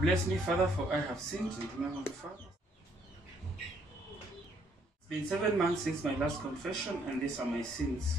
Bless me, Father, for I have sinned in the name of the Father. It's been seven months since my last confession, and these are my sins.